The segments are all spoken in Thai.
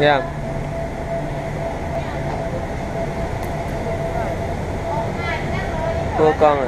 เนี่ยตัวกล้อง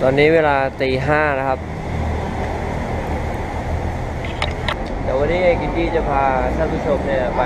ตอนนี้เวลาตีห้านะครับ เดี๋ยววันนี้เอกินดี้จะพาท่านผู้ชมเนี่ยไป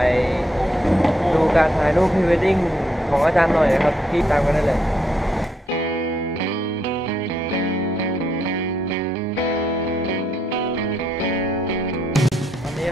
ดูการถ่ายรูปพรีเวดดิ้งของอาจารย์หน่อยนะครับที่ตามกันได้เลย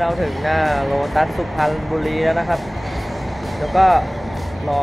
เราถึงหน้าโลตัสสุพรรณบุรีแล้วนะครับ แล้วก็รอ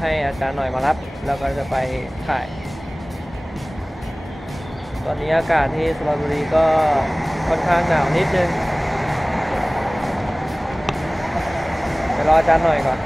ให้อาจารย์หน่อยมารับ แล้วก็จะไปถ่าย ตอนนี้อากาศที่สุพรรณบุรีก็ค่อนข้างหนาวนิดนึงไปรออาจารย์หน่อยก่อน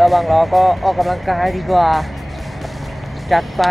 ระหว่างรอก็ออกกำลังกายดีกว่า จัดไป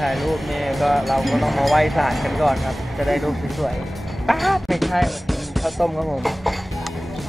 ถ่ายรูปเนี่ยก็เราก็ต้องมาไหว้ศาลกันก่อนครับ จะได้รูปสวยๆป๊าบไม่ใช่ข้าวต้มครับผม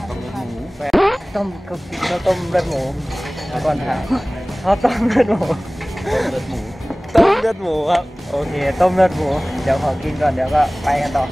ต้มเลือดหมูแปะต้มข้าวกินข้าวต้มเลือดหมูก่อนถ่ายข้าวต้มเลือดหมูต้มเลือดหมูต้มเลือดหมูครับ โอเค ต้มเลือดหมู เดี๋ยวขอกินก่อน เดี๋ยวก็ไปกันต่อ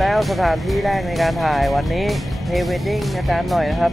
แล้วสถานที่แรกในการถ่ายวันนี้เพเวดดิ้งอาจารย์หน่อยนะครับ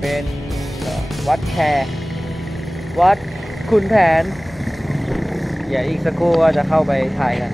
เป็นวัดแคร์วัดขุนแผนเดี๋ยวอีกสักครู่ก็จะเข้าไปถ่ายกัน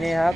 นี่ครับ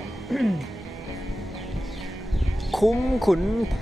คุ้มขุนแผ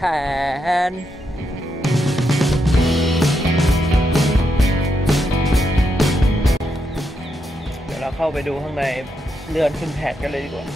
นเดี๋ยวเราเข้าไปดูข้างใน เรือนขุนแผนกันเลยดีกว่า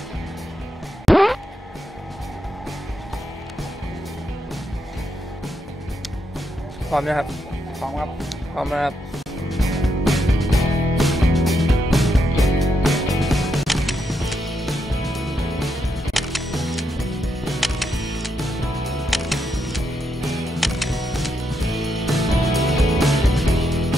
พร้อมนะครับพร้อมครับพร้อมนะครับ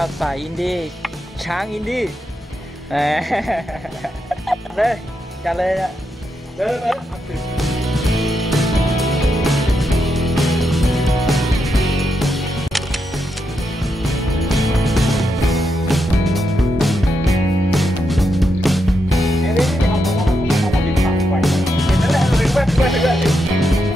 ครับสายอินดี้ช้างอินดี้เลยจัดเลยนะเดินเล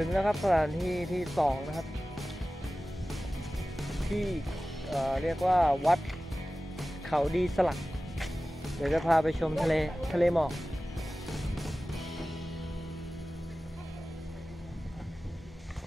ถึงแล้วครับสถานที่ที่สองนะครับ ที่เเรียกว่าวัดเขาดีสลัก เดี๋ยวจะพาไปชมทะเลทะเลหมอก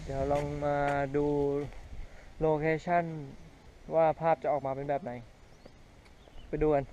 เดี๋ยวลองมาดูโลเคชั่นว่าภาพจะออกมาเป็นแบบไหน ไปดูกัน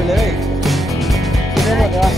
ไปเลยกินได้หมดเลยวะ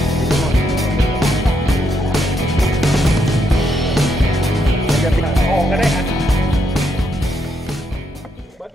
จะปิดทองก็ได้ฮะ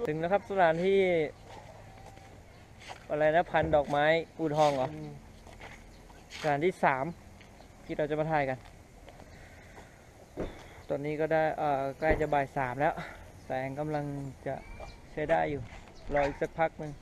ถึงแล้วครับสถานที่อะไรนะพันดอกไม้อูทองเหรอสถานที่สามที่เราจะมาถ่ายกัน ตอนนี้ก็ได้เอ่อใกล้จะบ่ายสามแล้ว แสงกำลังจะใช้ได้อยู่ รออีกสักพักหนึ่ง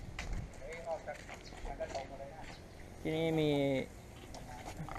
ที่นี่มี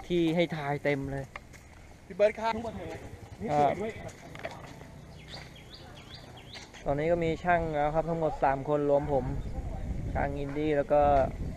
ที่ให้ถ่ายเต็มเลย พี่เบิร์ดข้างทุกประเทศนี่สวยด้วยตอนนี้ก็มีช่างแล้วครับ ทั้งหมด 3 คนรวมผม ช่างอินดี้แล้วก็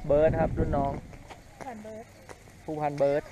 เบิร์ดครับ รุ่นน้องผ่านเบิร์ดผู้พันเบิร์ด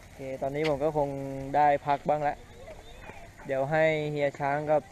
โอเคตอนนี้ผมก็คงได้พักบ้างแล้วเดี๋ยวให้เฮียช้างกับ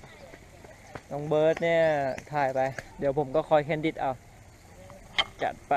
น้องเบิร์ดเนี่ยถ่ายไป เดี๋ยวผมก็คอยแคนดิดเอา จัดไป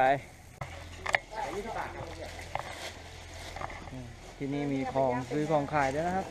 ที่นี่มีของซื้อของขายด้วยนะครับ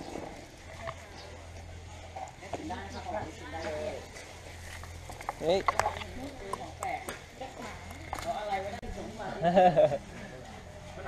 เฮ้ย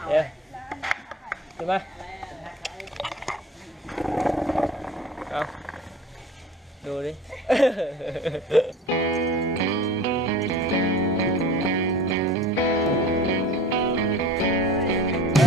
เดี๋ยวใช่ไหมเอาดูดิ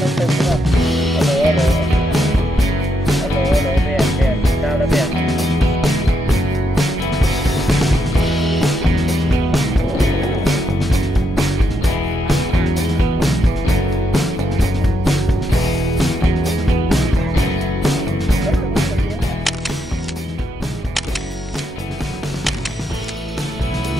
น่าต้องตึ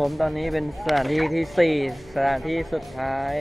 ผมตอนนี้เป็นสถานที่ที่ 4 สถานที่สุดท้าย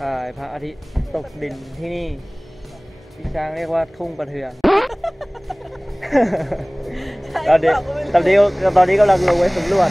ถ่ายพระอาทิตย์ตกดินที่นี่พี่ช้างเรียกว่าทุ่งประเทือง ตอนนี้ตอนนี้ตอนนี้กำลังลงไปสำรวจ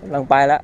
กำลังไปแล้ว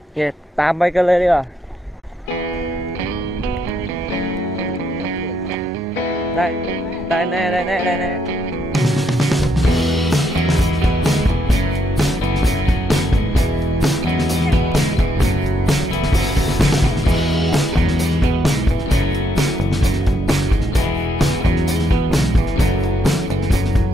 โอเคตามไปกันเลยดีกว่าได้ได้แน่ได้แน่ได้แน่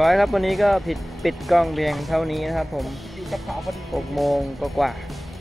ร้อยครับวันนี้ก็ผิดปิดกล้องเพียงเท่านี้นะครับ ผมอยู่กับขาวพอดี6โมงกว่า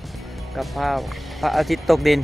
ๆกับภาพพระอาทิตย์ตกดิน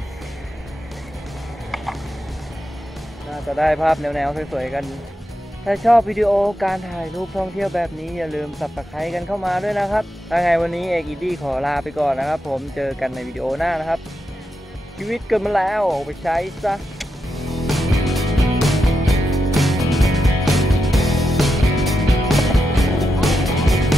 น่าจะได้ภาพแนวๆสวยๆกัน ถ้าชอบวิดีโอการถ่ายรูปท่องเที่ยวแบบนี้อย่าลืมสับตะไคร้กันเข้ามาด้วยนะครับถ้าไงวันนี้เอกอีดี้ขอลาไปก่อนนะครับ ผมเจอกันในวิดีโอหน้านะครับ ชีวิตเกิดมาแล้วเอาไปใช้ซะ